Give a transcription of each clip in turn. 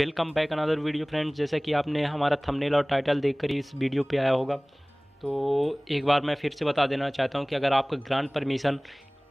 Welcome back another video friends जैसा कि आपने हमारा थंबनेल और टाइटल देखकर इस वीडियो पे आया होगा। तो एक बार मैं फिर से बता देना चाहता हूँ कि अगर आपका ग्रांड परमिशन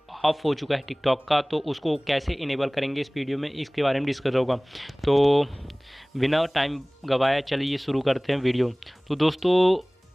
ऑफ़ हो चुका है टिकटॉक का तो उसको कैसे इनेबल करेंगे इस वीडियो में, इसके बारे में डिस्कस होगा। तो बिना टाइम गवाया चलिए शुरू करते हैं वीडियो तो दोस्तों,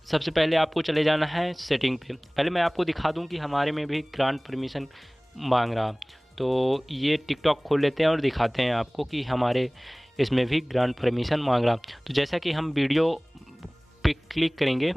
सबसे पहले आपको चले जाना है सेटिंग पे। पहले मैं आपको दिखा दूँ कि हमारे में भी ग्रांड परमिशन मांग रहा। तो ये टिकटॉक खोल लेते हैं और दिखाते हैं आपको कि हमारे इसमें भी ग्रांड परमिशन मांग रहा। तो जैसा कि हम वीडियो पे क्लिक करेंगे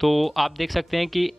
तो आप देख सकते हैं कि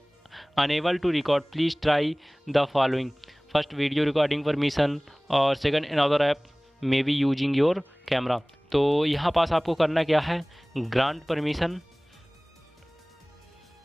unable to record please try the following first video recording permission और second another app may be using your camera तो यहाँ पास आपको करना क्या है? ग्रांट परमिशन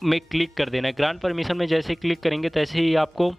में क्लिक कर देना है। ग्रांट परमिशन में जैसे क्लिक करेंगे, तैसे ही आपको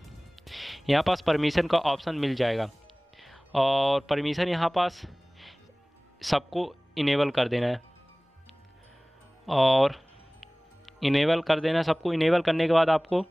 यहाँ पास परमिशन का ऑप्शन मिल जाएगा। और परमिशन यहाँ पास सबको इनेबल कर देना है। और इनेबल कर देना है सबको इनेबल करने के बाद आपको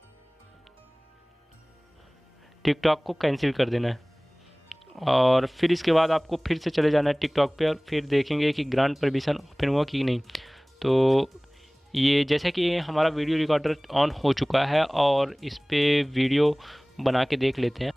टिकटॉक को कैंसिल कर देना है। और फिर इसके बाद आपको फिर से चले जाना है टिकटॉक पे और फिर देखेंगे कि ग्रांड परमिशन ओपन हुआ कि नहीं। तो ये जैसे कि हमारा वीडियो रिकॉर्डर ऑन हो चुका है और इस पर वीडियो बना के देख लेते हैं।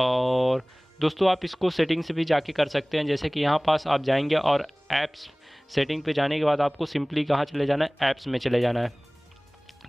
और दोस्तों, आप इसको सेटिंग से भी जाके कर सकते हैं। जैसे कि यहाँ पास आप जाएँगे और ऐप्स सेटिंग पे जाने के बाद आपको सिंपली कहाँ चले जाना है? ऐप्स में चले जाना है।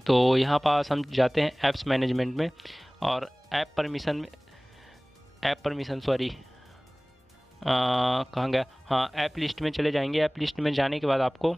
तो यहाँ पास हम जाते हैं ऐप्स मैनेजमेंट में और ऐप परमिशन में ऐप परमिशन सॉरी कहाँ गया? हाँ ऐप लिस्ट में चले जाएँगे। ऐप लिस्ट में जाने के बाद आपको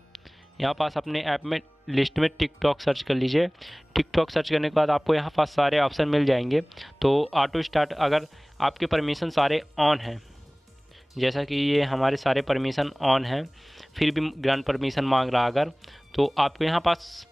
यहाँ पास अपने ऐप में, लिस्ट में टिकटॉक सर्च कर लीजिए। टिकटॉक सर्च करने के बाद आपको यहाँ पास सारे ऑप्शन मिल जाएँगे। तो ऑटो स्टार्ट, अगर आपके परमिशन सारे ऑन हैं, जैसा कि ये हमारे सारे परमिशन ऑन हैं, फिर भी ग्रांड परमिशन मांग रहा अगर तो आपको यहाँ पास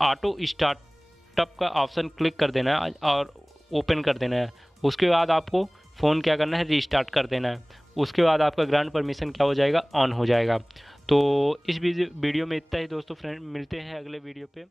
ऑटो स्टार्टअप का ऑप्शन क्लिक कर देना है और ओपन कर देना है। उसके बाद आपको फ़ोन क्या करना है? रीस्टार्ट कर देना है। उसके बाद आपका ग्रांड परमिशन क्या हो जाएगा? ऑन हो जाएगा। तो इस वीडियो में इतना ही दोस्तों फ्रेंड मिलते हैं अगले वीडियो पर